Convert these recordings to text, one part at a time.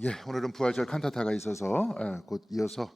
예, 오늘은 부활절 칸타타가 있어서 예, 곧 이어서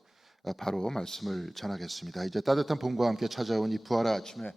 어, 바로 말씀을 전하겠습니다. 이제 따뜻한 봄과 함께 찾아온 이 부활의 아침에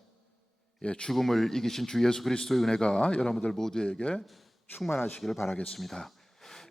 예, 죽음을 이기신 주 예수 그리스도의 은혜가 여러분들 모두에게 충만하시기를 바라겠습니다.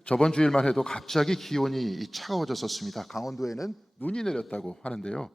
저번 주일만 해도 갑자기 기온이 차가워졌었습니다. 강원도에는 눈이 내렸다고 하는데요.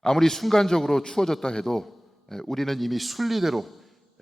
아무리 순간적으로 추워졌다 해도 예, 우리는 이미 순리대로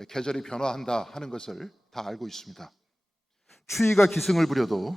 예, 계절이 변화한다 하는 것을 다 알고 있습니다. 추위가 기승을 부려도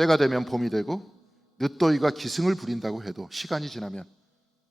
때가 되면 봄이 되고 늦더위가 기승을 부린다고 해도 시간이 지나면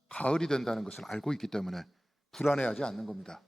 가을이 된다는 것을 알고 있기 때문에 불안해하지 않는 겁니다.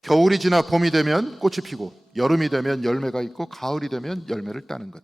겨울이 지나 봄이 되면 꽃이 피고 여름이 되면 열매가 있고 가을이 되면 열매를 따는 것.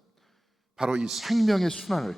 바로 이 생명의 순환을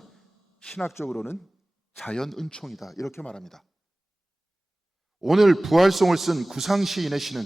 신학적으로는 자연 은총이다 이렇게 말합니다. 오늘 부활송을 쓴 구상 시인의 시는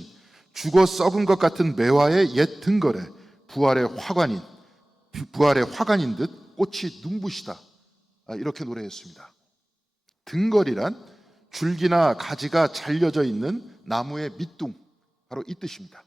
죽어 썩은 것 같은 매화의 옛 등거래 부활의 화관인 부활의 화관인 듯 꽃이 눈부시다 아, 이렇게 노래했습니다. 등거리란 줄기나 가지가 잘려져 있는 나무의 밑둥 바로 이 뜻입니다.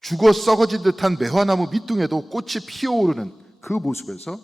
죽어 썩어진 듯한 매화나무 밑둥에도 꽃이 피어오르는 그 모습에서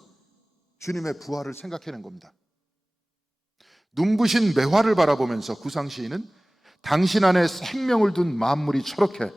주님의 부활을 생각해낸 겁니다. 눈부신 매화를 바라보면서 구상 시인은 당신 안에 생명을 둔 만물이 저렇게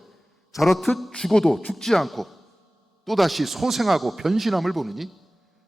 저렇듯 죽어도 죽지 않고 또다시 소생하고 변신함을 보느니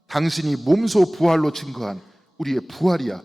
당신이 몸소 부활로 증거한 우리의 부활이야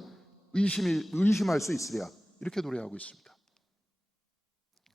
의심이 의심할 수 있으랴 이렇게 노래하고 있습니다.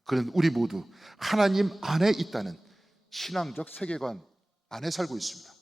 그는 우리 모두 하나님 안에 있다는 신앙적 세계관 안에 살고 있습니다.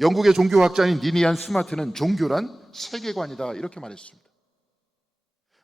영국의 종교학자인 니니안 스마트는 종교란 세계관이다 이렇게 말했습니다.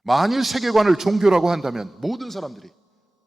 만일 세계관을 종교라고 한다면 모든 사람들이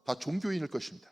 다 종교인일 것입니다.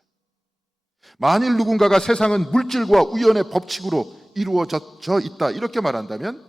만일 누군가가 세상은 물질과 우연의 법칙으로 이루어져 있다 이렇게 말한다면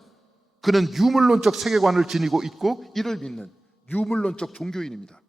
그는 유물론적 세계관을 지니고 있고 이를 믿는 유물론적 종교인입니다.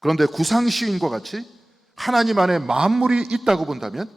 그런데 구상 시인과 같이 하나님 안에 만물이 있다고 본다면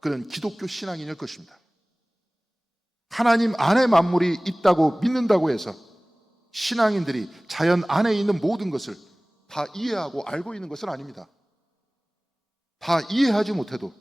그는 기독교 신앙인일 것입니다. 하나님 안에 만물이 있다고 믿는다고 해서 신앙인들이 자연 안에 있는 모든 것을 다 이해하고 알고 있는 것은 아닙니다. 다 이해하지 못해도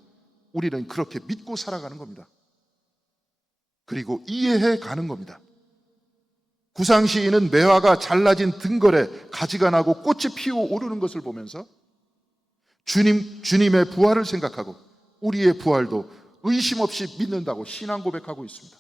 우리는 그렇게 믿고 살아가는 겁니다. 그리고 이해해 가는 겁니다. 구상 시인은 매화가 잘라진 등걸에 가지가 나고 꽃이 피어 오르는 것을 보면서 주님 주님의 부활을 생각하고 우리의 부활도 의심 없이 믿는다고 신앙 고백하고 있습니다.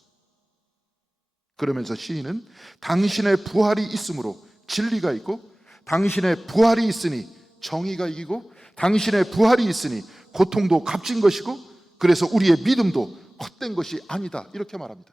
그러면서 시인은 당신의 부활이 있으므로 진리가 있고 당신의 부활이 있으니 정의가 이기고 당신의 부활이 있으니 고통도 값진 것이고 그래서 우리의 믿음도 헛된 것이 아니다 이렇게 말합니다.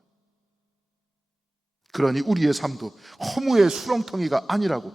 그러니 우리의 삶도 허무의 수렁텅이가 아니라고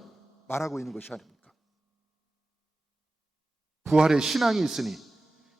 말하고 있는 것이 아닙니까? 부활의 신앙이 있으니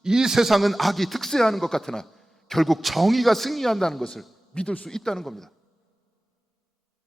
이 세상은 악이 득세하는 것 같으나 결국 정의가 승리한다는 것을 믿을 수 있다는 겁니다.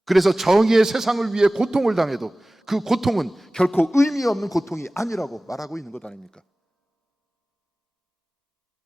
그래서 정의의 세상을 위해 고통을 당해도 그 고통은 결코 의미 없는 고통이 아니라고 말하고 있는 것 아닙니까?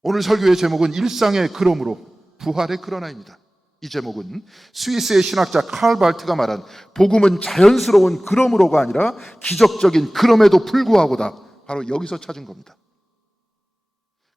오늘 설교의 제목은 일상의 그러므로 부활의 그러나입니다. 이 제목은 스위스의 신학자 칼 발트가 말한 복음은 자연스러운 그러므로가 아니라 기적적인 그럼에도 불구하고다. 바로 여기서 찾은 겁니다.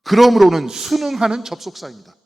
그러므로는 순응하는 접속사입니다.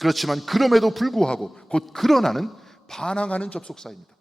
그렇지만 그럼에도 불구하고 곧 그러나는 반항하는 접속사입니다.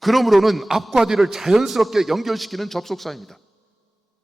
그러므로는 앞과 뒤를 자연스럽게 연결시키는 접속사입니다.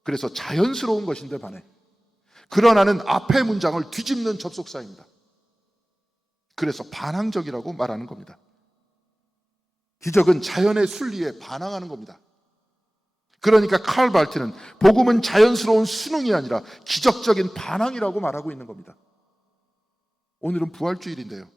그래서 자연스러운 것인데 반해 그러나는 앞의 문장을 뒤집는 접속사입니다. 그래서 반항적이라고 말하는 겁니다. 기적은 자연의 순리에 반항하는 겁니다. 그러니까 칼 발트는 복음은 자연스러운 순응이 아니라 기적적인 반항이라고 말하고 있는 겁니다. 오늘은 부활주일인데요.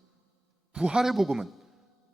부활의 복음은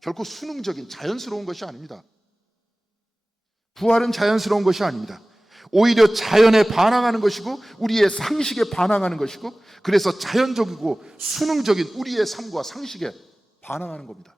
결코 순응적인 자연스러운 것이 아닙니다. 부활은 자연스러운 것이 아닙니다. 오히려 자연에 반항하는 것이고 우리의 상식에 반항하는 것이고 그래서 자연적이고 순응적인 우리의 삶과 상식에 반항하는 겁니다.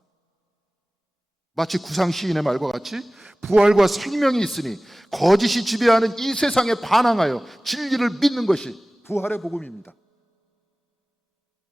마치 구상 시인의 말과 같이 부활과 생명이 있으니 거짓이 지배하는 이 세상에 반항하여 진리를 믿는 것이 부활의 복음입니다.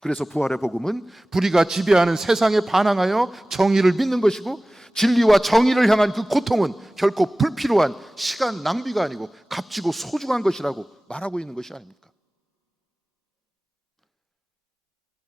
그래서 부활의 복음은 불의가 지배하는 세상에 반항하여 정의를 믿는 것이고 진리와 정의를 향한 그 고통은 결코 불필요한 시간 낭비가 아니고 값지고 소중한 것이라고 말하고 있는 것이 아닙니까?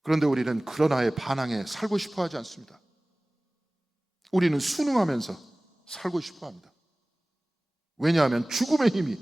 그런데 우리는 그러나의 반항에 살고 싶어 하지 않습니다. 우리는 순응하면서 살고 싶어 합니다. 왜냐하면 죽음의 힘이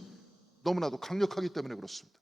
너무나도 강력하기 때문에 그렇습니다.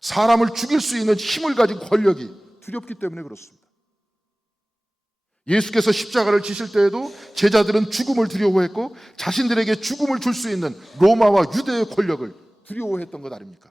사람을 죽일 수 있는 힘을 가진 권력이 두렵기 때문에 그렇습니다. 예수께서 십자가를 지실 때에도 제자들은 죽음을 두려워했고 자신들에게 죽음을 줄 수 있는 로마와 유대의 권력을 두려워했던 것 아닙니까?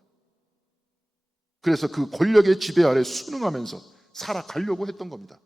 그래서 그 권력의 지배 아래 순응하면서 살아가려고 했던 겁니다.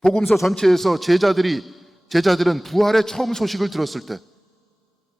복음서 전체에서 제자들이 제자들은 부활의 처음 소식을 들었을 때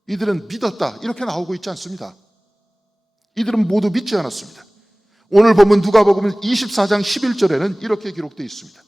이들은 믿었다 이렇게 나오고 있지 않습니다. 이들은 모두 믿지 않았습니다. 오늘 보면 누가복음 24장 11절에는 이렇게 기록되어 있습니다.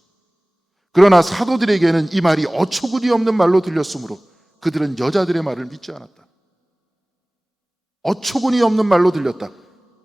그러나 사도들에게는 이 말이 어처구니 없는 말로 들렸으므로 그들은 여자들의 말을 믿지 않았다. 어처구니 없는 말로 들렸다.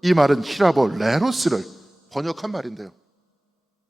이 말은 히라보 레로스를 번역한 말인데요.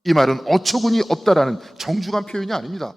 이 말은 어처구니 없다라는 정중한 표현이 아닙니다.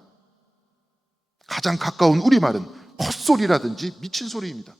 가장 가까운 우리말은 헛소리라든지 미친 소리입니다.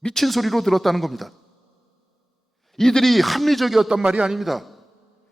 미친 소리로 들었다는 겁니다. 이들이 합리적이었단 말이 아닙니다.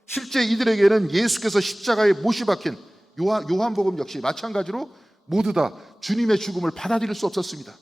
실제 이들에게는 예수께서 십자가에 못이 박힌 요한, 요한복음 역시 마찬가지로 모두 다 주님의 죽음을 받아들일 수 없었습니다.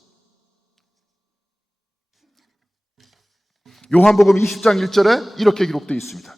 요한복음 20장 1절에 이렇게 기록되어 있습니다.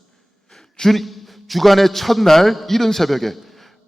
주, 주간의 첫날 이른 새벽에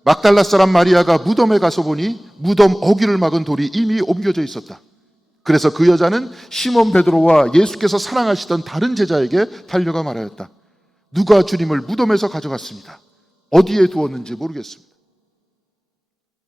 막달라 사람 마리아가 무덤에 가서 보니 무덤 어귀를 막은 돌이 이미 옮겨져 있었다. 그래서 그 여자는 시몬 베드로와 예수께서 사랑하시던 다른 제자에게 달려가 말하였다. 누가 주님을 무덤에서 가져갔습니다. 어디에 두었는지 모르겠습니다.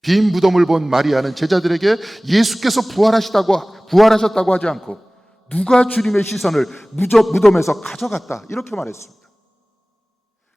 빈 무덤을 본 마리아는 제자들에게 예수께서 부활하시다고 부활하셨다고 하지 않고 누가 주님의 시선을 무덤에서 가져갔다 이렇게 말했습니다.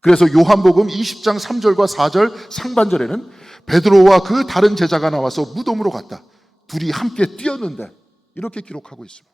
그래서 요한복음 20장 3절과 4절 상반절에는 베드로와 그 다른 제자가 나와서 무덤으로 갔다. 둘이 함께 뛰었는데 이렇게 기록하고 있습니다.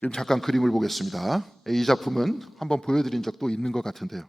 지금 잠깐 그림을 보겠습니다. 이 작품은 한번 보여드린 적도 있는 것 같은데요.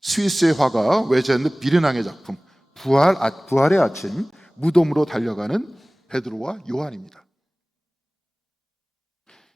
스위스의 화가 외제는 비르낭의 작품 부활, 아, 부활의 아침 무덤으로 달려가는 베드로와 요한입니다.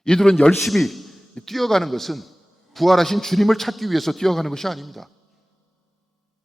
이들은 열심히 뛰어가는 것은 부활하신 주님을 찾기 위해서 뛰어가는 것이 아닙니다.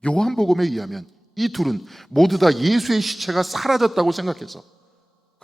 요한복음에 의하면 이 둘은 모두 다 예수의 시체가 사라졌다고 생각해서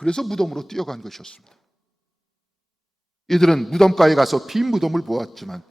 그래서 무덤으로 뛰어간 것이었습니다. 이들은 무덤가에 가서 빈 무덤을 보았지만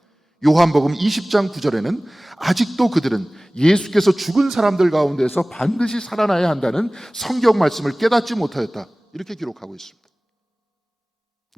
요한복음 20장 9절에는 아직도 그들은 예수께서 죽은 사람들 가운데서 반드시 살아나야 한다는 성경 말씀을 깨닫지 못하였다. 이렇게 기록하고 있습니다.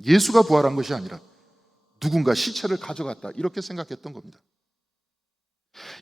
예수가 부활한 것이 아니라 누군가 시체를 가져갔다. 이렇게 생각했던 겁니다.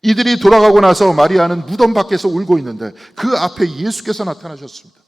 이들이 돌아가고 나서 마리아는 무덤 밖에서 울고 있는데 그 앞에 예수께서 나타나셨습니다.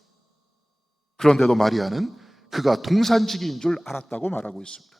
그런데도 마리아는 그가 동산지기인 줄 알았다고 말하고 있습니다.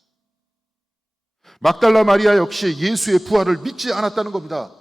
막달라 마리아 역시 예수의 부활을 믿지 않았다는 겁니다.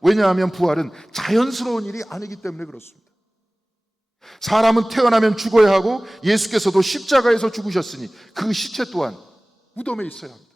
왜냐하면 부활은 자연스러운 일이 아니기 때문에 그렇습니다. 사람은 태어나면 죽어야 하고 예수께서도 십자가에서 죽으셨으니 그 시체 또한 무덤에 있어야 합니다.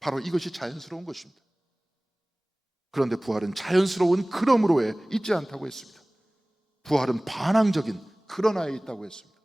바로 이것이 자연스러운 것입니다. 그런데 부활은 자연스러운 그럼으로에 있지 않다고 했습니다. 부활은 반항적인 그러나에 있다고 했습니다.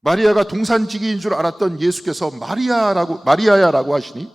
마리아가 동산지기인 줄 알았던 예수께서 마리아라고 마리아야라고 하시니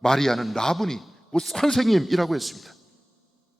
마리아는 라분이 곧 선생님이라고 했습니다.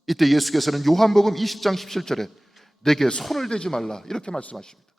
이때 예수께서는 요한복음 20장 17절에 내게 손을 대지 말라 이렇게 말씀하십니다.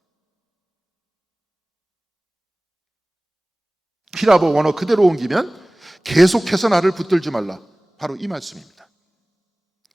히라보 원어 그대로 옮기면 계속해서 나를 붙들지 말라. 바로 이 말씀입니다.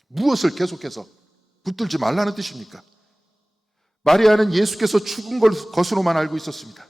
무엇을 계속해서 붙들지 말라는 뜻입니까? 마리아는 예수께서 죽은 것으로만 알고 있었습니다.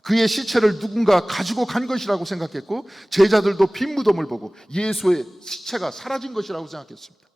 그의 시체를 누군가 가지고 간 것이라고 생각했고 제자들도 빈 무덤을 보고 예수의 시체가 사라진 것이라고 생각했습니다.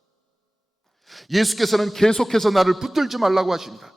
예수께서는 계속해서 나를 붙들지 말라고 하십니다.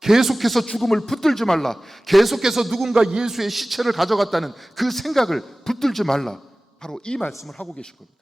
계속해서 죽음을 붙들지 말라. 계속해서 누군가 예수의 시체를 가져갔다는 그 생각을 붙들지 말라. 바로 이 말씀을 하고 계신 겁니다.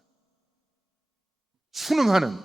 순응하는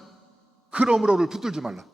그러므로를 붙들지 말라.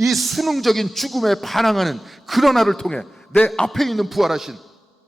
이 수능적인 죽음에 반항하는 그러나를 통해 내 앞에 있는 부활하신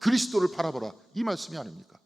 그리스도를 바라보라. 이 말씀이 아닙니까?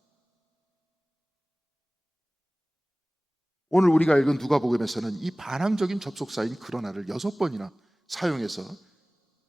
오늘 우리가 읽은 누가복음에서는 이 반항적인 접속사인 그러나를 여섯 번이나 사용해서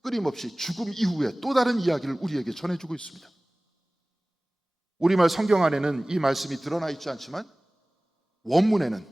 끊임없이 죽음 이후에 또 다른 이야기를 우리에게 전해주고 있습니다. 우리말 성경 안에는 이 말씀이 드러나 있지 않지만 원문에는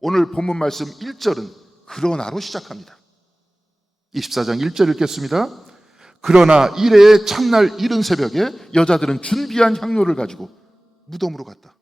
오늘 본문 말씀 1절은 그러나로 시작합니다. 24장 1절 읽겠습니다. 그러나 이래의 첫날 이른 새벽에 여자들은 준비한 향료를 가지고 무덤으로 갔다.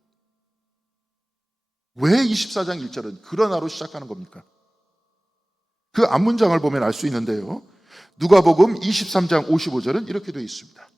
왜 24장 1절은 그러나로 시작하는 겁니까? 그 앞문장을 보면 알 수 있는데요. 누가복음 23장 55절은 이렇게 되어 있습니다.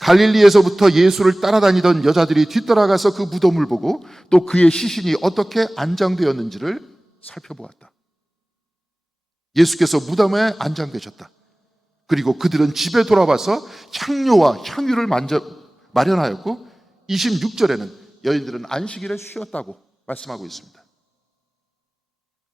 갈릴리에서부터 예수를 따라다니던 여자들이 뒤따라가서 그 무덤을 보고 또 그의 시신이 어떻게 안장되었는지를 살펴보았다. 예수께서 무덤에 안장 되셨다. 그리고 그들은 집에 돌아와서 향료와 향유를 만져, 마련하였고 26절에는 여인들은 안식일에 쉬었다고 말씀하고 있습니다.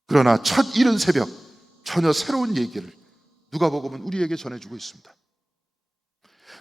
그러나 첫 이른 새벽 전혀 새로운 얘기를 누가복음은 우리에게 전해주고 있습니다.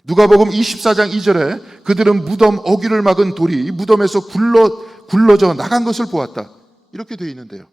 누가복음 24장 2절에 그들은 무덤 어귀를 막은 돌이 무덤에서 굴러 굴러져 나간 것을 보았다. 이렇게 되어 있는데요.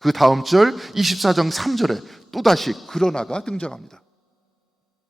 그 다음 절 24장 3절에 또다시 그러나가 등장합니다.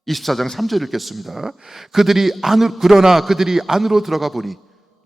24장 3절 읽겠습니다. 그들이 안으로 그러나 그들이 안으로 들어가 보니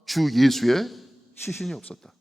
주 예수의 시신이 없었다.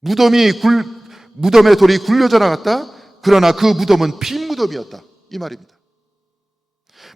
무덤이 굴 무덤의 돌이 굴려져 나갔다. 그러나 그 무덤은 빈 무덤이었다. 이 말입니다.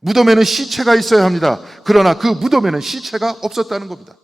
무덤에는 시체가 있어야 합니다. 그러나 그 무덤에는 시체가 없었다는 겁니다.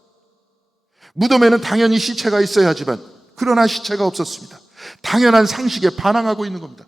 무덤에는 당연히 시체가 있어야 하지만 그러나 시체가 없었습니다. 당연한 상식에 반항하고 있는 겁니다.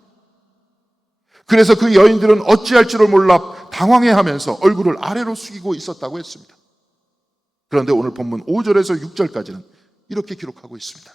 그래서 그 여인들은 어찌할 줄을 몰라 당황해 하면서 얼굴을 아래로 숙이고 있었다고 했습니다. 그런데 오늘 본문 5절에서 6절까지는 이렇게 기록하고 있습니다.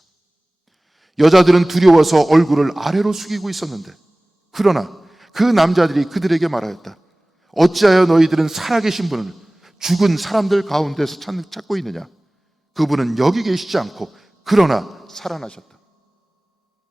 여자들은 두려워서 얼굴을 아래로 숙이고 있었는데, 그러나 그 남자들이 그들에게 말하였다. 어찌하여 너희들은 살아계신 분을 죽은 사람들 가운데서 찾고 있느냐? 그분은 여기 계시지 않고, 그러나 살아나셨다.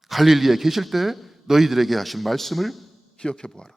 갈릴리에 계실 때 너희들에게 하신 말씀을 기억해 보아라.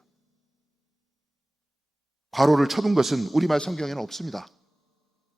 괄호를 쳐둔 것은 우리말 성경에는 없습니다.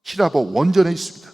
히라버 원전에 있습니다.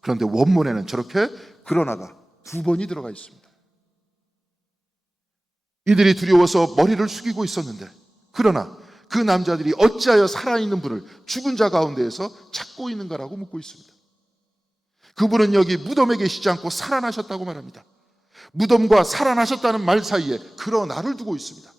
그런데 원문에는 저렇게 그러나가 두 번이 들어가 있습니다. 이들이 두려워서 머리를 숙이고 있었는데, 그러나 그 남자들이 어찌하여 살아있는 분을 죽은 자 가운데에서 찾고 있는가라고 묻고 있습니다. 그분은 여기 무덤에 계시지 않고 살아나셨다고 말합니다. 무덤과 살아나셨다는 말 사이에 그러나를 두고 있습니다.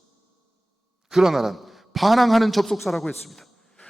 그러나는 반항하는 접속사라고 했습니다.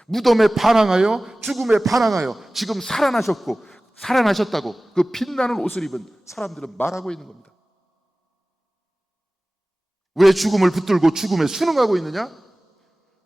무덤에 반항하여 죽음에 반항하여 지금 살아나셨고 살아나셨다고 그 빛나는 옷을 입은 사람들은 말하고 있는 겁니다. 왜 죽음을 붙들고 죽음에 순응하고 있느냐?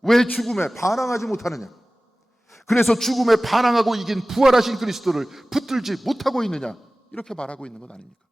왜 죽음에 반항하지 못하느냐? 그래서 죽음에 반항하고 이긴 부활하신 그리스도를 붙들지 못하고 있느냐? 이렇게 말하고 있는 것 아닙니까?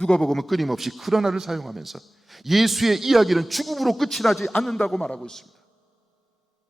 누가복음은 끊임없이 그러나를 사용하면서 예수의 이야기는 죽음으로 끝이 나지 않는다고 말하고 있습니다.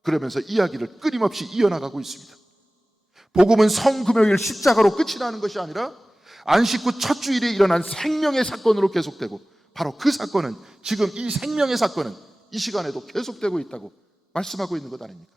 그러면서 이야기를 끊임없이 이어나가고 있습니다. 복음은 성금요일 십자가로 끝이 나는 것이 아니라 안식 후 첫 주일에 일어난 생명의 사건으로 계속되고 바로 그 사건은 지금 이 생명의 사건은 이 시간에도 계속되고 있다고 말씀하고 있는 것 아닙니까?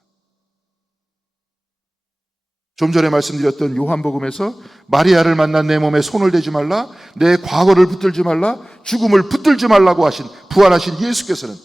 좀 전에 말씀드렸던 요한복음에서 마리아를 만난 내 몸에 손을 대지 말라, 내 과거를 붙들지 말라, 죽음을 붙들지 말라고 하신 부활하신 예수께서는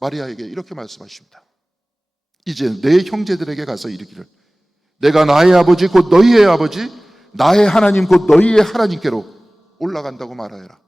마리아에게 이렇게 말씀하십니다. 이제 내 형제들에게 가서 이르기를 내가 나의 아버지 곧 너희의 아버지 나의 하나님 곧 너희의 하나님께로 올라간다고 말하여라.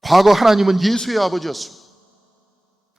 과거 하나님은 예수의 아버지였습니다.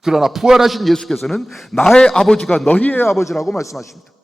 그러나 부활하신 예수께서는 나의 아버지가 너희의 아버지라고 말씀하십니다.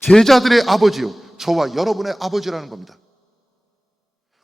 제자들의 아버지요. 저와 여러분의 아버지라는 겁니다.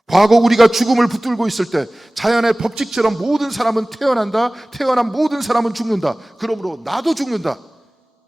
과거 우리가 죽음을 붙들고 있을 때 자연의 법칙처럼 모든 사람은 태어난다. 태어난 모든 사람은 죽는다. 그러므로 나도 죽는다.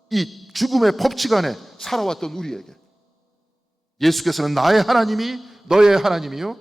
이 죽음의 법칙 안에 살아왔던 우리에게 예수께서는 나의 하나님이 너의 하나님이요.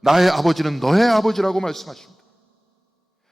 나의 아버지는 너의 아버지라고 말씀하십니다.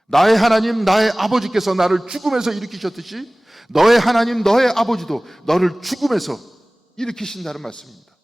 나의 하나님, 나의 아버지께서 나를 죽음에서 일으키셨듯이 너의 하나님, 너의 아버지도 너를 죽음에서 일으키신다는 말씀입니다.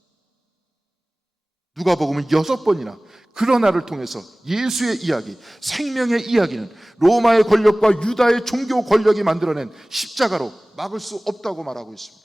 누가복음은 여섯 번이나 그러나를 통해서 예수의 이야기, 생명의 이야기는 로마의 권력과 유다의 종교 권력이 만들어낸 십자가로 막을 수 없다고 말하고 있습니다.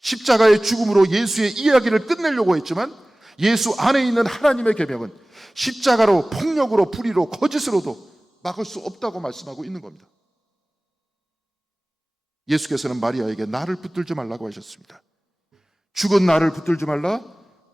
십자가의 죽음으로 예수의 이야기를 끝내려고 했지만 예수 안에 있는 하나님의 계명은 십자가로 폭력으로 불의로 거짓으로도 막을 수 없다고 말씀하고 있는 겁니다. 예수께서는 마리아에게 나를 붙들지 말라고 하셨습니다. 죽은 나를 붙들지 말라,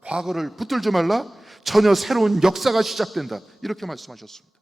과거를 붙들지 말라, 전혀 새로운 역사가 시작된다. 이렇게 말씀하셨습니다.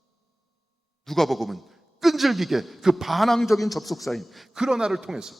누가복음은 끈질기게 그 반항적인 접속사인 그런 나를 통해서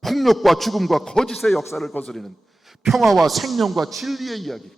폭력과 죽음과 거짓의 역사를 거스르는 평화와 생명과 진리의 이야기,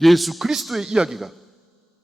예수 그리스도의 이야기가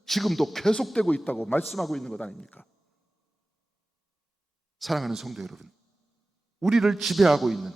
지금도 계속되고 있다고 말씀하고 있는 것 아닙니까? 사랑하는 성도 여러분, 우리를 지배하고 있는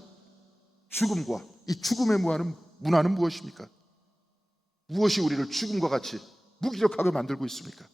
죽음과 이 죽음의 문화는, 문화는 무엇입니까? 무엇이 우리를 죽음과 같이 무기력하게 만들고 있습니까?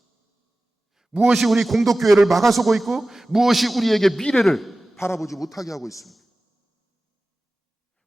무엇이 우리 공덕교회를 막아서고 있고 무엇이 우리에게 미래를 바라보지 못하게 하고 있습니까?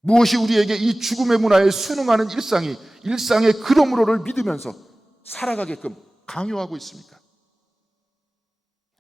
무엇이 우리에게 이 죽음의 문화에 순응하는 일상이 일상의 그러므로를 믿으면서 살아가게끔 강요하고 있습니까?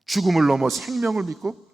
죽음을 넘어 생명을 믿고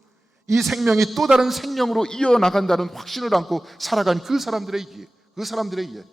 이 생명이 또 다른 생명으로 이어나간다는 확신을 안고 살아간 그 사람들의 이해, 그 사람들의 이해.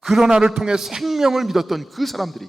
그러나를 통해 생명을 믿었던 그 사람들이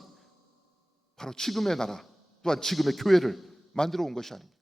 바로 지금의 나라, 또한 지금의 교회를 만들어 온 것이 아닙니까?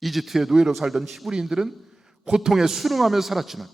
이집트의 노예로 살던 히브리인들은 고통에 순응하며 살았지만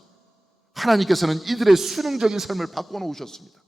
하나님께서는 이들의 순응적인 삶을 바꿔놓으셨습니다.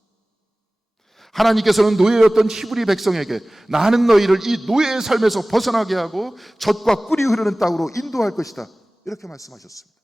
하나님께서는 노예였던 히브리 백성에게 나는 너희를 이 노예의 삶에서 벗어나게 하고 젖과 꿀이 흐르는 땅으로 인도할 것이다. 이렇게 말씀하셨습니다.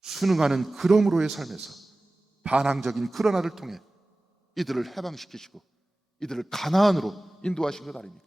순응하는 그러므로의 삶에서 반항적인 그러나를 통해 이들을 해방시키시고 이들을 가나안으로 인도하신 것 아닙니까?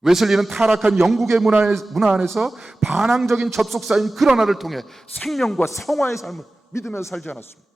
웨슬리는 타락한 영국의 문화, 문화 안에서 반항적인 접속사인 그러나를 통해 생명과 성화의 삶을 믿으면서 살지 않았습니다.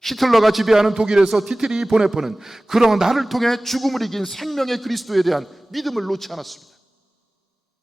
히틀러가 지배하는 독일에서 디트리 보네포는 그런 나를 통해 죽음을 이긴 생명의 그리스도에 대한 믿음을 놓지 않았습니다.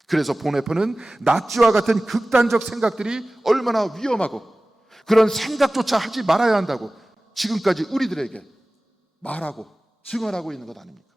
그래서 보네포는 나치와 같은 극단적 생각들이 얼마나 위험하고 그런 생각조차 하지 말아야 한다고 지금까지 우리들에게 말하고 증언하고 있는 것 아닙니까?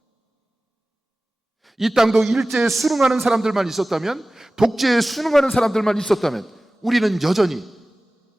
이 땅도 일제에 순응하는 사람들만 있었다면, 독재에 순응하는 사람들만 있었다면, 우리는 여전히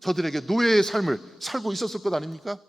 저들에게 노예의 삶을 살고 있었을 것 아닙니까?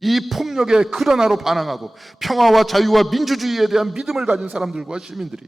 이 폭력의 그러나로 반항하고 평화와 자유와 민주주의에 대한 믿음을 가진 사람들과 시민들이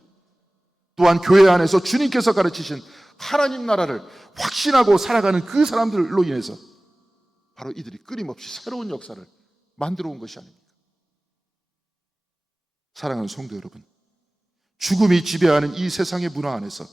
또한 교회 안에서 주님께서 가르치신 하나님 나라를 확신하고 살아가는 그 사람들로 인해서 바로 이들이 끊임없이 새로운 역사를 만들어 온 것이 아닙니까? 사랑하는 성도 여러분, 죽음이 지배하는 이 세상의 문화 안에서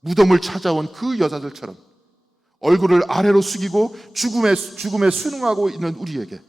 무덤을 찾아온 그 여자들처럼 얼굴을 아래로 숙이고 죽음에, 죽음에 순응하고 있는 우리에게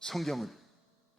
성경은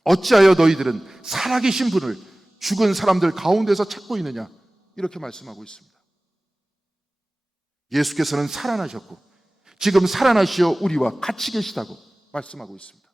어찌하여 너희들은 살아계신 분을 죽은 사람들 가운데서 찾고 있느냐 이렇게 말씀하고 있습니다. 예수께서는 살아나셨고 지금 살아나시어 우리와 같이 계시다고 말씀하고 있습니다.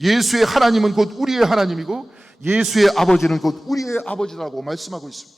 예수의 하나님은 곧 우리의 하나님이고 예수의 아버지는 곧 우리의 아버지라고 말씀하고 있습니다.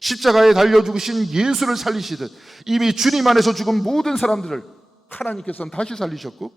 십자가에 달려 죽으신 예수를 살리시듯 이미 주님 안에서 죽은 모든 사람들을 하나님께서는 다시 살리셨고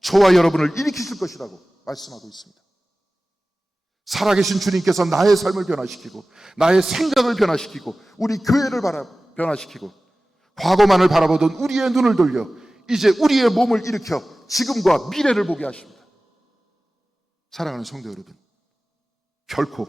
저와 여러분을 일으키실 것이라고 말씀하고 있습니다. 살아계신 주님께서 나의 삶을 변화시키고 나의 생각을 변화시키고 우리 교회를 변화시키고 과거만을 바라보던 우리의 눈을 돌려 이제 우리의 몸을 일으켜 지금과 미래를 보게 하십니다. 사랑하는 성도 여러분, 결코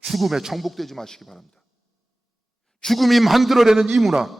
죽음에 정복되지 마시기 바랍니다. 죽음이 만들어내는 이 문화,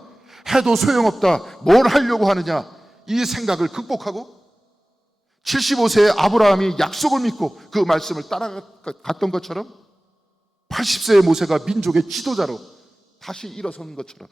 해도 소용없다, 뭘 하려고 하느냐, 이 생각을 극복하고 75세의 아브라함이 약속을 믿고 그 말씀을 따라갔던 것처럼 80세의 모세가 민족의 지도자로 다시 일어서는 것처럼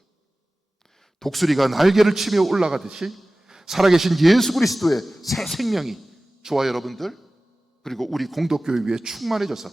독수리가 날개를 치며 올라가듯이 살아계신 예수 그리스도의 새 생명이 저와 여러분들 그리고 우리 공덕교회 위에 충만해져서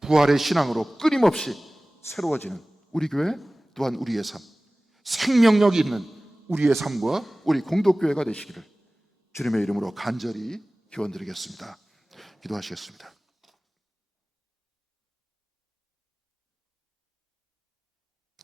부활의 신앙으로 끊임없이 새로워지는 우리 교회 또한 우리의 삶 생명력이 있는 우리의 삶과 우리 공덕교회가 되시기를 주님의 이름으로 간절히 기원드리겠습니다. 기도하시겠습니다.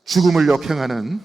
죽음을 역행하는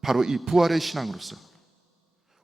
바로 이 부활의 신앙으로서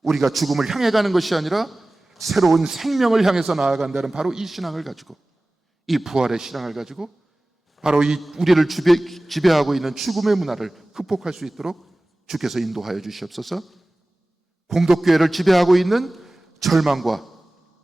우리가 죽음을 향해 가는 것이 아니라 새로운 생명을 향해서 나아간다는 바로 이 신앙을 가지고 이 부활의 신앙을 가지고 바로 이 우리를 지배, 지배 하고 있는 죽음의 문화를 극복할 수 있도록 주께서 인도하여 주시옵소서. 공덕교회를 지배하고 있는 절망과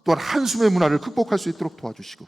또한 한숨의 문화를 극복할 수 있도록 도와주시고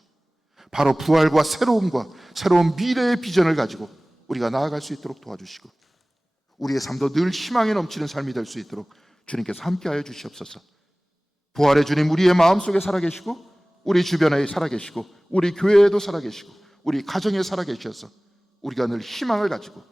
바로 부활과 새로움과 새로운 미래의 비전을 가지고 우리가 나아갈 수 있도록 도와주시고 우리의 삶도 늘 희망이 넘치는 삶이 될 수 있도록 주님께서 함께하여 주시옵소서. 부활의 주님 우리의 마음속에 살아계시고 우리 주변에 살아계시고 우리 교회에도 살아계시고 우리 가정에 살아계셔서 우리가 늘 희망을 가지고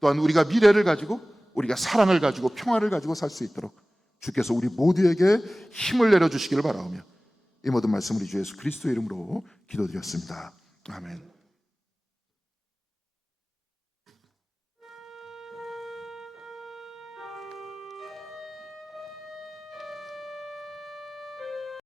또한 우리가 미래를 가지고 우리가 사랑을 가지고 평화를 가지고 살 수 있도록 주께서 우리 모두에게 힘을 내려 주시기를 바라오며 이 모든 말씀 우리 주 예수 그리스도 이름으로 기도드렸습니다. 아멘.